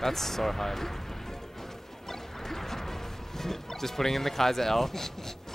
That's so hard. Just putting in the Kaiser L.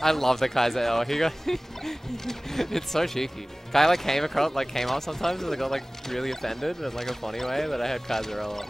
I love the Kaiser L. He got it's so cheeky. Guy like came across like came up sometimes and I got like really offended in like a funny way that I had Kaiser L. on.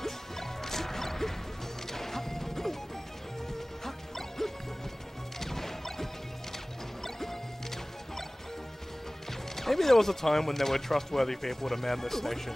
Maybe there was a time when there were trustworthy people to man this station.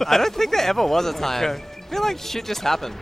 I don't think there ever was a time. Okay. I feel like shit just happened.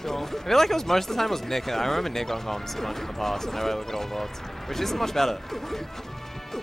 Sure. I feel like it was most of the time it was Nick. I remember Nick on comms so much in the past, and I look at all VODs, which isn't much better.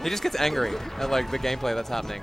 He just gets angry at like the gameplay that's happening,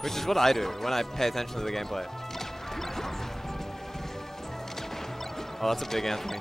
which is what I do when I pay attention to the gameplay. Oh, that's a big Anthony.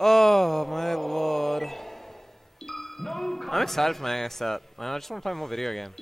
Oh my lord. I'm excited for my next set. I just want to play more video game.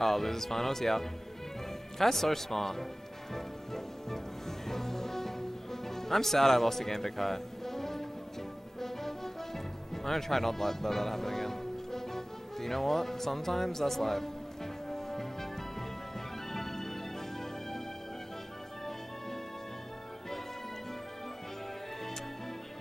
Oh, losers finals? Yeah. Guy's so smart. I'm sad I lost a game to Kai. I'm gonna try not to let, let that happen again. But you know what? Sometimes that's life.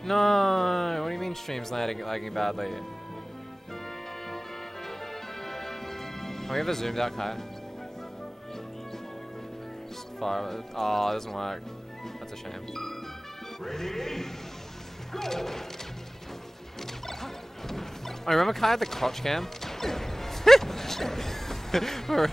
No, what do you mean streams lagging, lagging badly? Have we ever zoomed out Kai? Just far. Oh, it doesn't work. That's a shame. I remember Kai had the crotch cam. the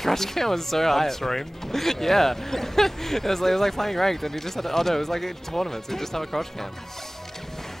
crotch cam was so high. On stream. yeah. it was like it was like playing ranked, and he just had. To, oh no, it was like in tournaments. He just have a crotch cam.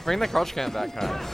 Bring the crotch cam back, Kai.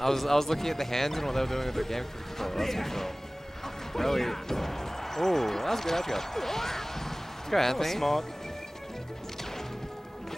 I was I was looking at the hands and what they were doing with the game control. That's for sure. Really. Ooh, that was a good guard. Let's go, Anthony. smart.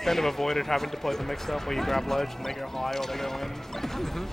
Kind of avoided having to play the mix up where you grab ledge and they go high or they go in. Mm-hmm.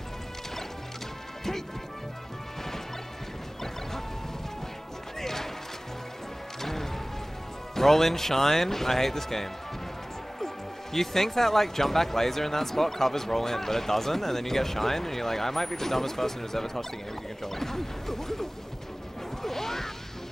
Roll in, shine. I hate this game. You think that like jump back laser in that spot covers roll in, but it doesn't, and then you get shine, and you're like, I might be the dumbest person who's ever touched the game with your controller.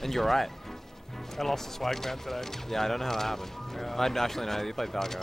And you're right. I lost to Swagman today. Yeah, I don't know how that happened. Yeah. I actually know you played Falco.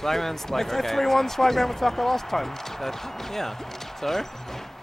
Swagman's like I okay. 3 1 Swagman with Falco last time. That, yeah. So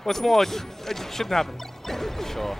What's more, it it shouldn't happen. sure.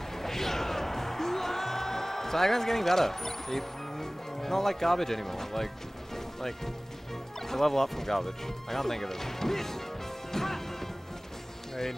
Swagman's getting better. He, mm, not like garbage anymore. Like, like to level up from garbage. I can't think of it. I mean,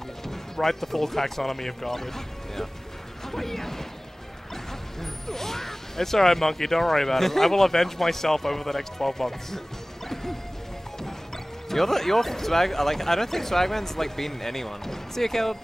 write the full taxonomy of garbage. Yeah. It's alright, Monkey, don't worry about it. I will avenge myself over the next 12 months. You're the you're swag. uh, Like I don't think Swagman's like beaten anyone. See you, Caleb.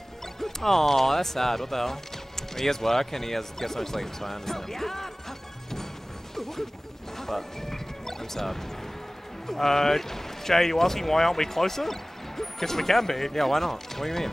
Oh, that's sad. What the hell? He has work and he has gets so much sleep, so I understand. But I'm sad. Uh, Jay, you asking why aren't we closer? Because we can be. Yeah, why not? What do you mean?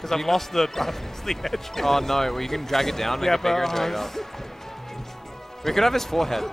Because I've lost the, lost the edge. Oh no, well you can drag it down, make Yeah, it bigger, but, and drag it uh, up. We could have his forehead.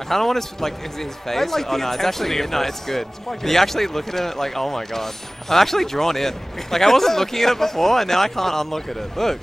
I kind of want his like his, his face. like oh no, it's actually intensity no, it's good. It's quite You actually look at it like, oh my god, I'm actually drawn in. Like I wasn't looking at it before, and now I can't unlook at it. Look,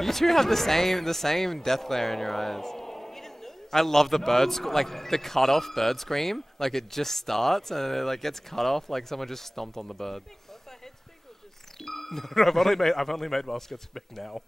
you two have the same the same death glare in your eyes. I love the bird sc- like the cut off bird scream. Like it just starts and it like gets cut off like someone just stomped on the bird. No, no, I've only made I've only made baskets big now.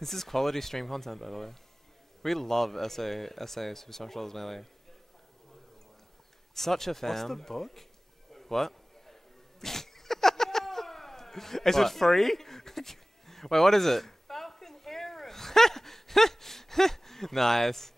This is quality stream content, by the way. We love SA, SA Super Smash Bros. Melee. Such a fan. What's fan. the book? What? Is What? it free? Wait, what is it? Falcon Harem. Nice.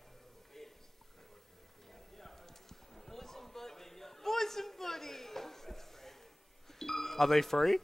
Are they free?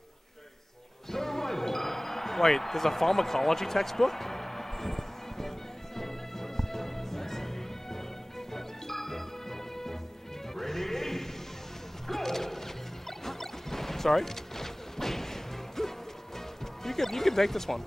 Wait, there's a pharmacology textbook? Sorry? You can you can take this one.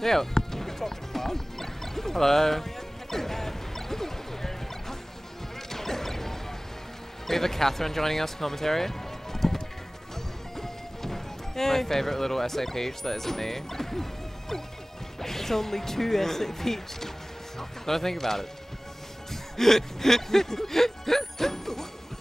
Yeah. Hello. We have a Catherine joining us commentary. My eh. favorite little SA Peach that isn't me. it's only two SA Peach. Don't think about it.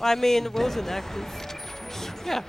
I mean, Will's inactive. Yeah.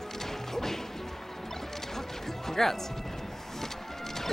Congrats.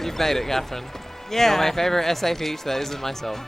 You've made it, Catherine. You're my favorite SA Peach that isn't myself.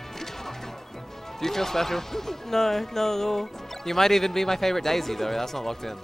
Do you feel special? No, not at all. You might even be my favorite Daisy, though. That's not locked in.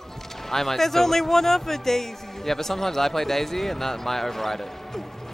I might. There's only one other Daisy. Yeah, but sometimes I play Daisy, and that might override it.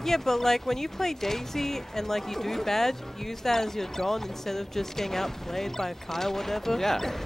Yeah, but like when you play Daisy and like you do bad, use that as your John instead of just getting outplayed by a Kyle, whatever. Yeah.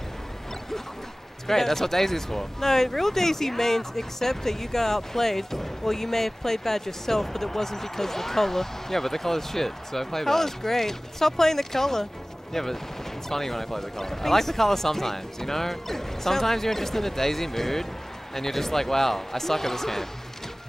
It's great. That's what Daisy's for. No, real Daisy means except that you got outplayed, or you may have played bad yourself, but it wasn't because of the color. Yeah, but the color's shit, so I play Color's that. great. Stop playing the color. Yeah, but it's funny when I play the color. I like the color sometimes, you know? Sometimes you're just in a Daisy mood, and you're just like, wow, I suck at this game.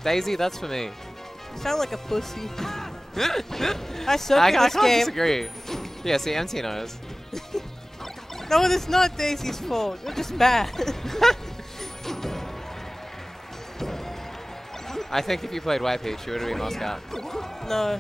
Daisy, that's for me. You sound like a pussy. I suck I, at I this can't game. disagree. Yeah, see, MT knows. No, it's not Daisy's fault. You're just bad. I think if you played White Peach, you would have been Moscow. no.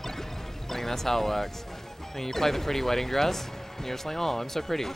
I think that's how it works. I mean, you play the pretty wedding dress, and you're just like, oh, I'm so pretty.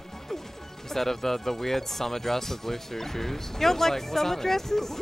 Instead of the, the weird summer dress with blue suit shoes. You don't just like summer happening?" dresses?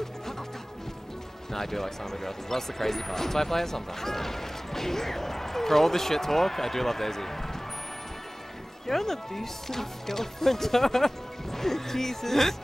No, I do like summer dresses. That's the crazy part. Why I play it sometimes. For all the shit talk, I do love Daisy. You're an abusive girlfriend. Jesus.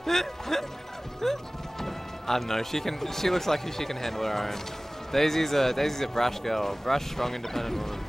I don't know. She can. She looks like she can handle her own. Daisy's a Daisy's a brash girl, brash, strong, independent woman.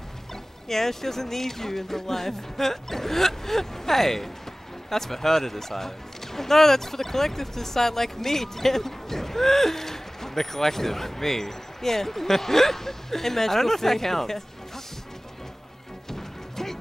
Yeah, she doesn't need you in her life. Hey, that's for her to decide. No, that's for the collective to decide like me, damn. The collective, me. Yeah. And I don't know if that counts. figure.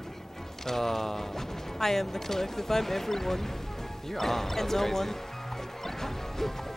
Uh, I am the collective. I'm everyone you are. and That's no crazy. one.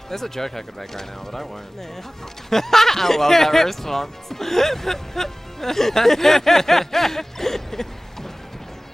There's a joke I could make right now, but I won't. Nah. I love that response. I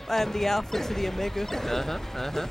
am the alpha to the omega. Uh huh. Uh huh.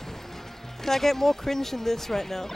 Can I get more cringe than this right now?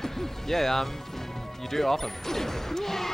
Yeah. Um. You do often.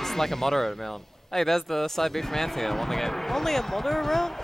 It's like a moderate amount. Hey, there's the side beef from Anthony. that Won the game. Only a moderate around?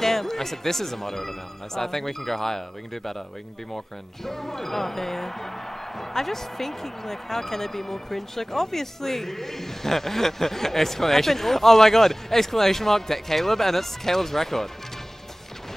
Damn. I said this is a moderate amount. I, said, I Oh. think we can go higher. We can do better. We can be more cringe. Oh, yeah. I'm just thinking, like, how can it be more cringe? Like, obviously, Exclamation! I've been awful. Oh my god! Exclamation mark! De- Caleb, and it's Caleb's record.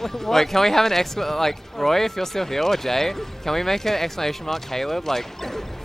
wait? Wait, can we have an excla- like Roy, if you're still here, or Jay? Can we make an exclamation mark Caleb like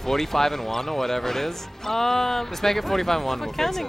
45 and one or whatever it is? um, Just make it 45 and one. for We'll counting,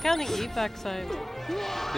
for counting EVACs, I,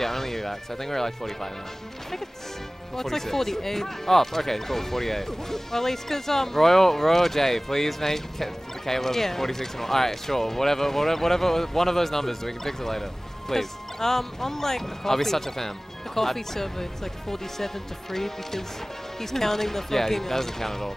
Yeah, only Max. I think we're like 45 now. I think it's, well, it's like 48. Oh, okay, cool. 48. Or at least, because, um, Royal, Royal J, please make the Caleb Yeah. 46 and. All right, sure. Whatever, whatever, whatever. One of those numbers. We can fix it later. Please. um, on, like, the coffee, I'll be such a fan. the coffee server, it's like 47 to 3 because he's counting the Yeah, fucking, that uh, doesn't count at all.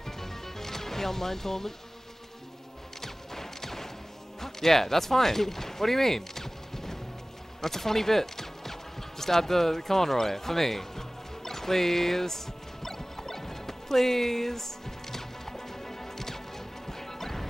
the online tournament. Yeah, that's fine. what do you mean? That's a funny bit. Just add the. Come on, Roy. For me. Please. Please.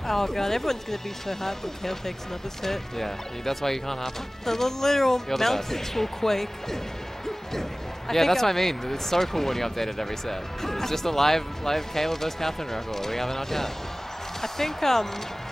Oh god, everyone's gonna be so hyped when Kale takes another set. Yeah, that's why you can't happen. The literal You're the mountains will quake. I yeah, that's I- what I mean. It's so cool when you update it every set. It's just a live, live Caleb vs Captain record. We have our chat. I think um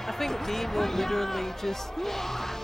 I think Dean will literally just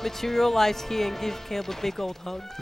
materialize here and give Caleb a big old hug.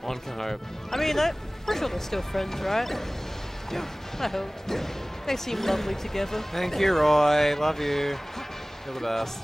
One can hope. I mean, I'm pretty sure they're still friends, right? Yeah. I hope. They seem lovely together. Thank you, Roy. Love you. You're the best.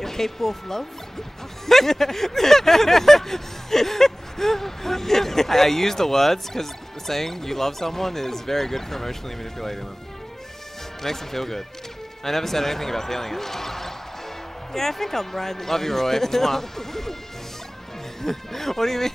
You're capable of love? I, I use the words because saying you love someone is very good for emotionally manipulating them. It makes them feel good. I never said anything about feeling it. Yeah, I think I'm right. Love you. Roy. What do you mean?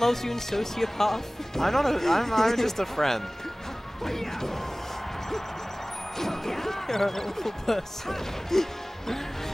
Loves you in sociopath. I'm not a. I'm, I'm just a friend. You're an awful person.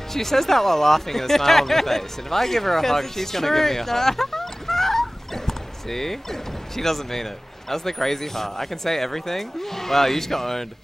She says that while laughing and a smile on her face. And if I give her a hug, it's she's gonna give me a hug. See? She doesn't mean it. That's the crazy part. I can say everything. Wow, you just got owned.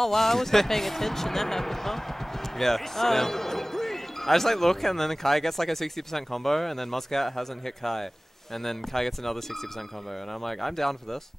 Oh wow, I wasn't paying attention. That happened, huh? Yeah. Oh. yeah. I just like look and then Kai gets like a 60% combo and then Muscat hasn't hit Kai. And then Kai gets another 60% combo and I'm like, I'm down for this.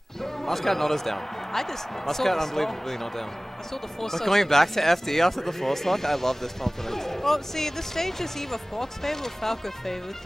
Muscat not as down. I just Muscat unbelievably not down. I saw the force. But going back to FD after the force lock, I love this confidence. Well, see, the stage is either Fox favored or Falco favored.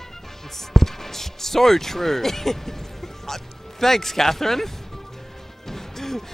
It's so true. Uh, Thanks, Catherine.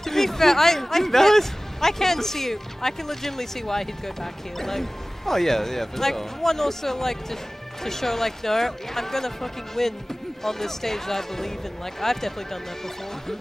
To be fair, I I That was- I can see I can legitimately see why he'd go back here. Like Oh yeah, yeah, for like sure. one also like to to show like no, I'm gonna fucking win on this stage that I believe in. Like I've definitely done that before.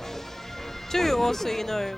Two, also you know,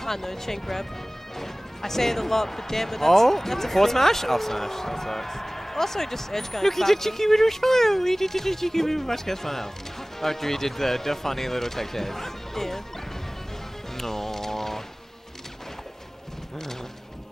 I don't know chain grab. I say it a lot, but damn it, that's, Oh, that's a forward smash? Up smash. That sucks. Also just edge guard. Look, he did cheeky little smile. He did the cheeky little smile. After he did the, the funny little tech chase. Yeah. No.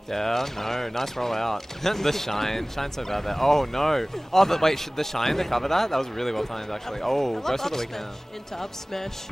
Yeah, no, nice roll out. the shine, shine so bad there. Oh no. Oh, but wait, should the shine to cover that? That was really well timed actually. I Oh, goes for the weak now. into up smash.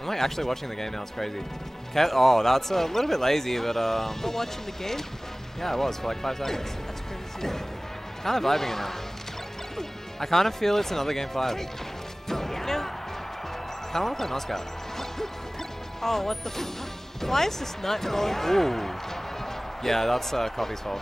I'm like actually watching the game now. It's crazy. Cat. Oh, that's a little bit lazy, but um, Not watching the game. yeah, it was for like five seconds. That's crazy. Kind of vibing it now. I kind of feel it's another game five. Yeah. Kind of want to play Muscat. Oh, what the? Why is this not going? Ooh. Yeah, that's uh, Coffee's fault.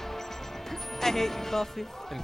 I hate you, Buffy. In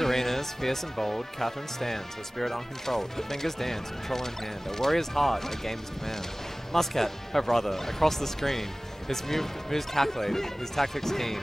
you. arenas, fierce and bold, Catherine stands, her spirit uncontrolled, her fingers dance, control in hand, a warrior's heart, a game's command. Muscat, her brother, across the screen, his move, moves calculated, his tactics keen.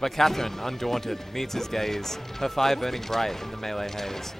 But Catherine, undaunted, meets his gaze, her fire burning bright in the melee haze.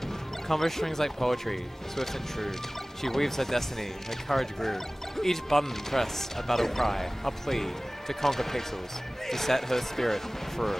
Combo strings like poetry, swift and true. She weaves her destiny, her courage grew. Each button press a battle cry, a plea to conquer pixels, to set her spirit free.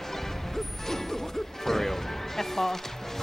For real. FR.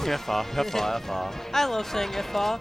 FR, FR, FR. I love saying FR.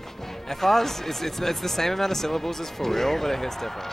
FR's, it's, it's, it's the same amount of syllables as for real, but it hits different.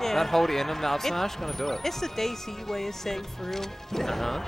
Yeah. That hold in on the up It- smash, gonna do it. it's the Daisy way of saying for real. Uh-huh.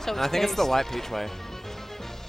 So I think it's the white peach way.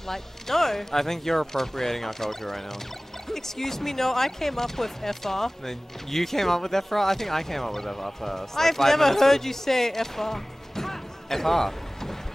Like, no. I think you're appropriating our culture right now. Excuse me, no. I came up with FR. Then you came up with FR? I think I came up with FR first. like I've never heard you say FR. FR.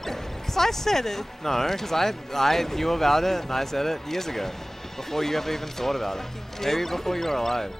Cause I said it. No, because I, I knew about it and I said it years ago. Before you ever even thought about it. Maybe before you were alive.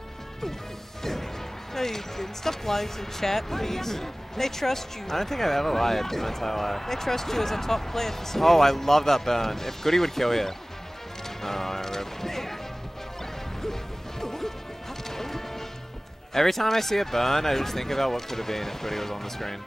No, you didn't. Stop lying to chat, please. They trust you. I don't think I've ever lied in my entire life. They trust you as a top player for some Oh, I love that burn. If Goody would kill you. Oh. Every time I see a burn, I just think about what could have been if Goody was on the screen.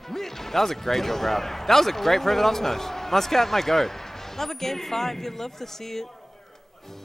That was a great draw grab. That was a great pivot up smash. Muscat, my goat. Love a game five. You'd love to see it.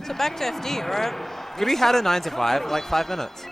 So back to FD, right? Goody had a 9 to 5, like 5 minutes.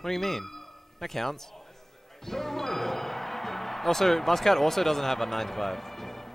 What do you mean? That counts. Also, Muscat also doesn't have a 9 to 5.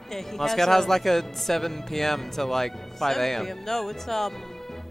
Yeah, Muscat has, has like a 7 p.m. to like 5 7 a.m. PM. No, it's um,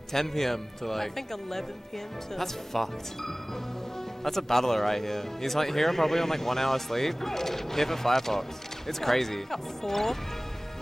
10 p.m. to like. I think 11 p.m. to. That's fucked. That's a battler right here. He's like here probably on like one hour sleep. Here for Firefox. It's crazy. Got four.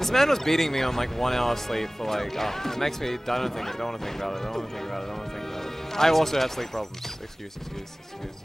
This man was beating me on like one hour sleep for like, oh, it makes me, I don't think, I don't want to think about it, I don't want to think about it, I don't want to think about it. I also have sleep problems. Excuse, excuse, excuse.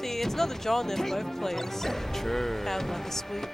See, it's not a genre both players True. have like a sleep.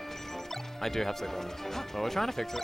I do have sleep problems. But we're trying to fix it.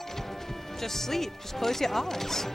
Just sleep. Just close your eyes.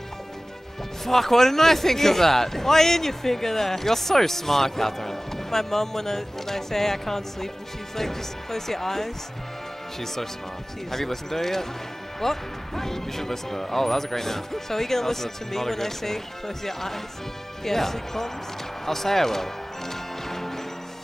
Fuck, why didn't I think of that? Why didn't you figure that? You're so smart, Catherine. My mum, when I when I say I can't sleep, and she's like, just close your eyes. She's so smart. She is Have you listened to her yet? What? You should listen to her. Oh, that was a great now. So are you gonna listen to me when I say close your eyes? Yeah. sleep problems? I'll say I will.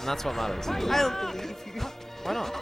And that's what matters. I don't believe you. Why not?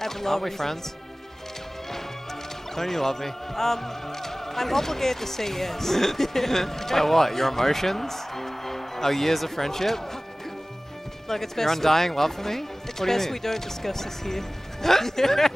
I have a lot Aren't of we reasons. friends? Don't you love me? Um, I'm obligated to say yes. By what? Your emotions? Our years of friendship? Look, it's Your best. undying love for me? it's what do best mean? we don't discuss this here.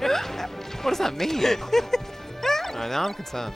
What does that mean? Alright, now I'm concerned.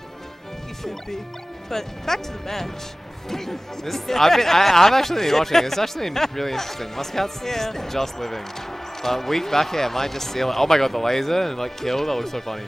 You should be. But back to the match. This, I've, been, I, I've actually been watching. It's actually been really interesting. Muscat's Yeah. just living. But weak back air might just seal it. Oh my god, the laser and like kill. That looks so funny.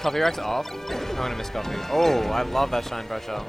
Coffee rack's off. I'm gonna miss coffee. Oh, I love that shine pressure.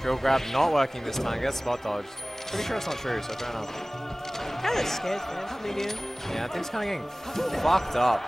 Drill grab not working this time. Get spot dodged. Pretty sure it's not true, so fair enough. Kind of scared, man, the game. Yeah, things kind of getting fucked up.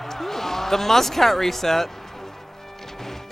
The Muscat reset.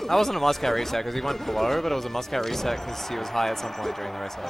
That wasn't a Muscat reset because he went below, but it was a Muscat reset because he was high at some point during the reset.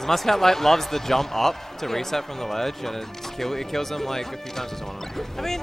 The Muscat Light loves the jump up to reset from the ledge, and it, kill, it kills him like a few times a tournament. I mean,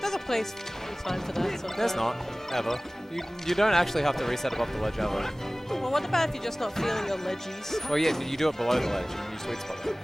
there's a place time for that sometimes. There's not, ever. You, you don't actually have to reset above the ledge ever. Well, what about if you're just not feeling your ledgies? Well, yeah, you do it below the ledge and you sweet spot it.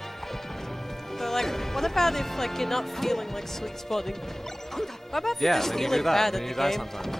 But like, what about if like you're not feeling like sweet spotting? What about if Yeah, you're just you feeling that. bad Then at you the game? sometimes.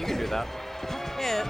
You can do that. Yeah.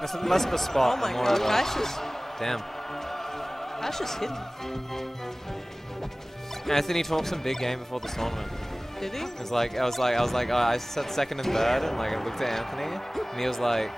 That's less of a Oh my more god, Cash just, Damn. Cash just hidden. Anthony talked some big game before the tournament. Did he? It was like I was like I was like oh, I said second and third, and like I looked at Anthony, and he was like,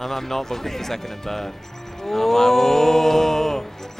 I'm, I'm not looking for second and third. And I'm like, oh.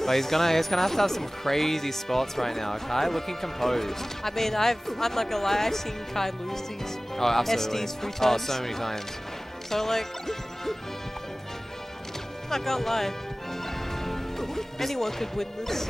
But he's gonna he's gonna have to have some crazy spots right now. Kai looking composed. I mean, I've, I'm not gonna lie, I've seen Kai lose these. Oh, absolutely. SDs three oh, times. Oh, so many times. So like, I'm not gonna lie. Anyone could win this.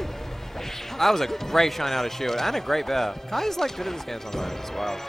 That was a great shine out of shield and a great bear. Kai's like good at this game sometimes. It's wild.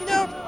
You know,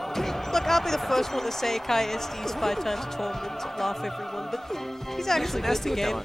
look, I'll be the first one to say Kai SD's five times a tournament, laugh everyone, but he's actually good at the SD game.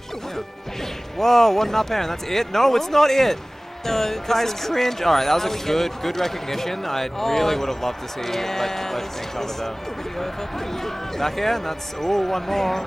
Yeah. Whoa, what an up air, and that's it? No, it's not it. No, Kai's cringe. All right, that was a good it. good recognition. I Oh, really would have loved to see Yeah, let, let this, things cover this there. pretty. Back air, and that's oh one more. No,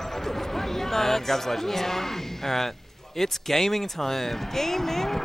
And that's, grabs legends. Yeah. All right, it's gaming time. Gaming.